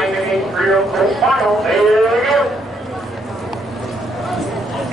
988 three-year-old final. There we go.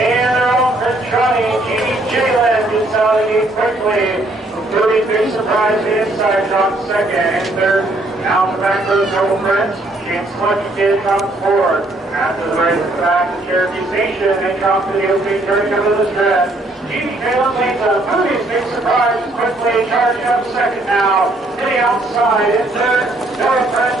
And off and trotting. Jeannie Jalen gets out of the gate quickly. Really big surprise the inside second and third. Now the back goes Noble Prince. Chance Lucky Kid comes forward. After the race the back, the Cherokee's Nation then comes to the opening turn over the stretch. Jeannie Jalen leads a Boobie's big surprise quickly up second now. Outside in third. Noble Prince,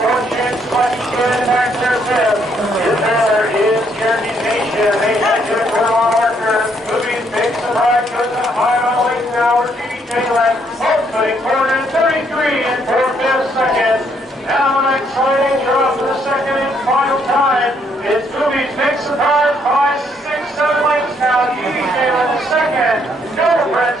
fourth Chance Lucky Kid back there fifth. In there is Cherokee Nation. They head to the corner marker. Boobie's big surprise goes up high on the late now. Jeannie Jalen opening forward in 33 and four fifth second. Now an exciting drop for the second and final time. It's Boobie's big surprise by six, seven lengths now. Jeannie Jalen is second. Noble Prince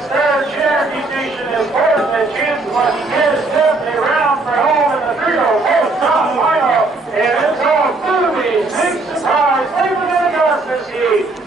third. Cherokee's Nation is fourth. And Chance Lucky is definitely round for home in the three-row. Both top final. And it's all Boobie's big surprise. Leaving in the darkness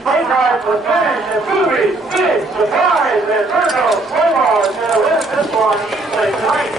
heat. Play drive for finish. And Boobie's big surprise. And Virgo Slaybaugh to win this one easily tonight.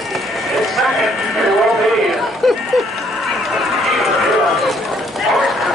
In second, it will be.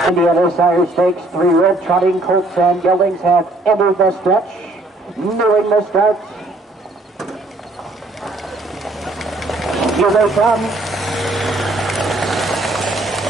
Indiana Sire Stakes, three red trotting colts and geldings have entered the stretch. Nearing the start. Here they come.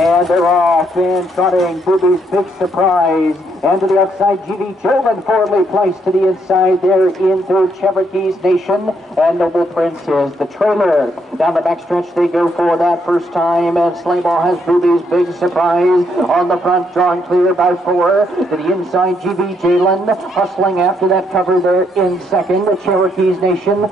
And they're off in trotting Boobie's big surprise. And to the outside, GV Jovan forwardly placed to the inside there in third Cherokee's Nation. And Noble Prince is the trailer. Down the backstretch they go for that first time. And Slayball has Boobie's big surprise on the front, drawing clear by four. To the inside, GV Jalen hustling after that cover there in second. The Cherokee's Nation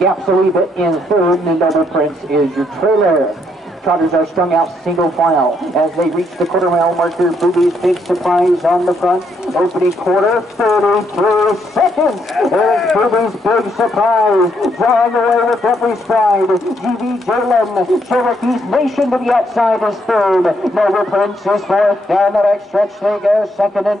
gaps a wee bit in third. And Noble Prince is your trailer. Trotters are strung out single file as they reach the quarter mile marker. Boobie's big surprise on the front. Opening quarter, 33 seconds. There's Boobie's big surprise. Drawing away with every stride. GV Jalen, Cherokee's Nation to the outside is third. Noble Prince is fourth. Down the back stretch they go. Second and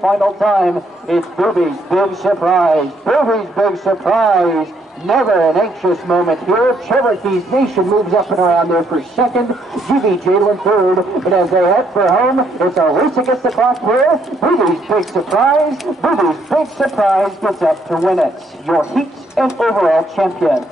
final time. It's Boobie's big surprise. Boobie's big surprise. Never an anxious moment here. Cherokee's Nation moves up and around there for second. GV Jalen third. And as they head for home, it's a race against the clock here. Boobie's big surprise. Boobie's big surprise gets up to win it. Your heat and overall champion.